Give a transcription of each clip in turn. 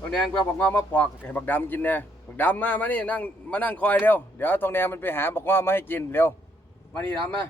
ทองแดงไปเอาบักงอมาปอกให้บักดำกินแน่บักดำมามานี่นั่งมานั่งคอยเร็วเดี๋ยวทองแดงมันไปหาบักงอมาให้กินเร็วมานี่ดำมา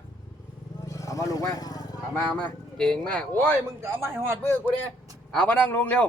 เอามาลูกมาเอามาเอามาเก่งมากโอ้ยมึงเอามาให้หอดมือกูดิเอามานั่งลงเร็ว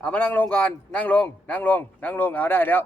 เอามานั่งลงก่อนนั่งลงนั่งลงนั่งลงเอาได้แล้ว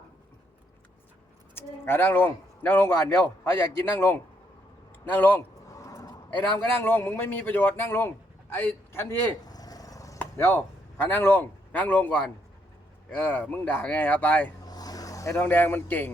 เอานั่งลงนั่งลงก่อนเดี๋ยวเขาอยากกินนั่งลง นั่งลง ไอ้ดำก็นั่งลงมึงไม่มีประโยชน์นั่งลง ไอ้ทันทีเดี๋ยวขานั่งลงนั่งลงก่อน เออ มึงด่าไงเอาไป ไอ้ทองแดงมันเก่ง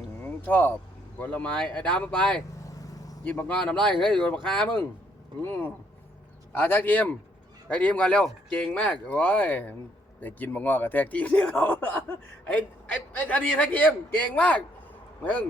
ชอบผลไม้ ไอ้ดำมาไปกินบักงอน้ำลายเฮ้ยอยู่บักคามึง อืมอาแท็กทีมแท็กทีมกันเร็ว เก่งมาก โอ้ยได้กินบักงอกับแท็กทีมเสียเขาไอ้ไอ้ไอ้ทันทีแท็กทีม เก่งมาก มึง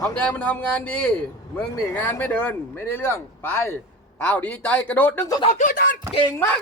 ทองแดงมันทำงานดี มึงนี่งานไม่เดิน ไม่ได้เรื่อง ไปอ้าวดีใจกระโดดดึงสองสามจุดจานเก่งมาก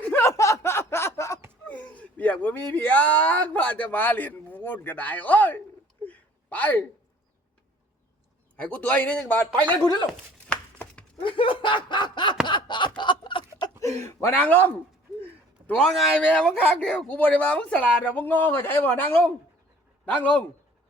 กว่ามีเพียงพาจะมาเรียนพูดก็ได้โอ้ยไป ให้กูตัวอีนิดนึงบาทไปเล่นกูนี่หรอมานั่งลงตัวไงแม่มึงข้างเดียวกูบอกได้มามึงสลัดอะมึงงอเข้าใจบ่นั่งลงนั่งลง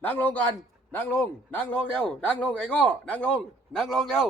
นั่งลงก่อนนั่งลงนั่งลงเร็วนั่งลงไอ้ง้อนั่งลงนั่งลงเร็ว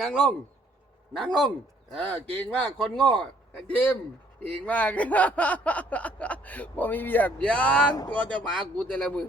นั่งลงนั่งลงเออเก่งมากคนง้อไอ้ทีม เก่งมาก พอมีเบียกยางตัวจะหมากูแต่ละมือ